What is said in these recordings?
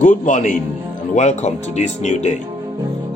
Good morning and welcome to this new day.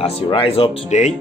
As you rise up today,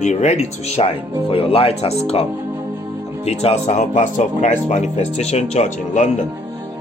be ready to shine, for your light has come. I'm Peter Saho, pastor of Christ Manifestation Church in London,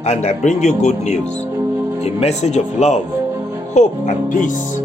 and I bring you good news a message of love, hope, and peace.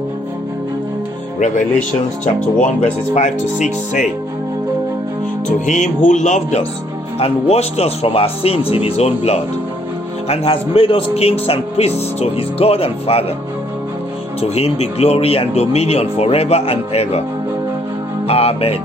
Revelations chapter 1, verses 5 to 6 say, To him who loved us and washed us from our sins in his own blood, and has made us kings and priests to his God and Father. To him be glory and dominion forever and ever. Amen.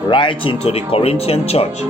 Writing to the Corinthian church,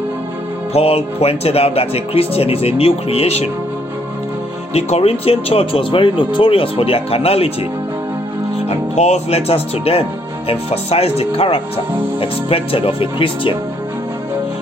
Paul pointed out that a Christian is a new creation. The Corinthian church was very notorious for their carnality, and Paul's letters to them emphasized the character expected of a Christian.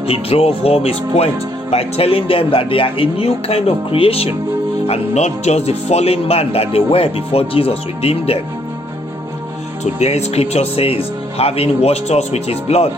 He drove home his point by telling them that they are a new kind of creation and not just the fallen man that they were before Jesus redeemed them. Today's scripture says, having washed us with his blood,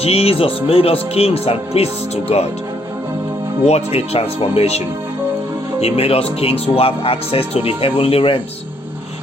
Jesus made us kings and priests to God. What a transformation! He made us kings who have access to the heavenly realms.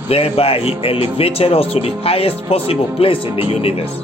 Thereby, he elevated us to the highest possible place in the universe.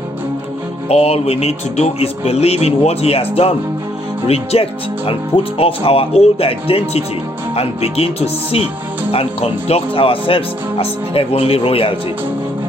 All we need to do is believe in what he has done reject and put off our old identity and begin to see and conduct ourselves as heavenly royalty,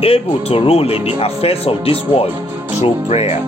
able to rule in the affairs of this world through prayer.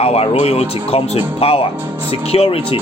Our royalty comes with power, security,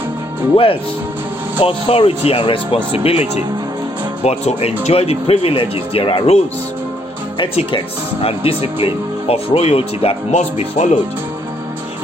wealth, authority, and responsibility. But to enjoy the privileges, there are rules, etiquettes, and discipline of royalty that must be followed.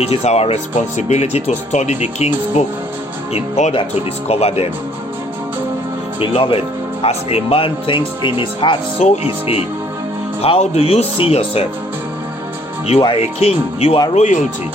It is our responsibility to study the King's book in order to discover them. Beloved, as a man thinks in his heart, so is he. How do you see yourself? You are a king, you are royalty.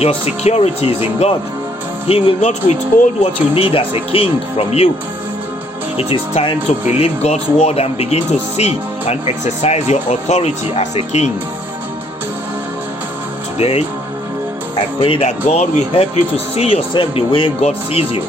Your security is in God. He will not withhold what you need as a king from you. It is time to believe God's word and begin to see and exercise your authority as a king. Today, I pray that God will help you to see yourself the way God sees you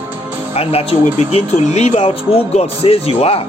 and that you will begin to live out who God says you are.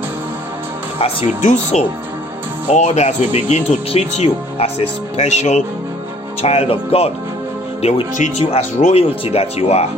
As you do so, others will begin to treat you as a special child of God. They will treat you as royalty that you are.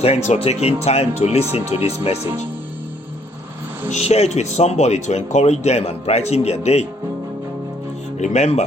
Thanks for taking time to listen to this message. Share it with somebody to encourage them and brighten their day. Remember,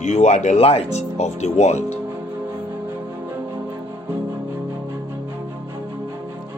you are the light of the world.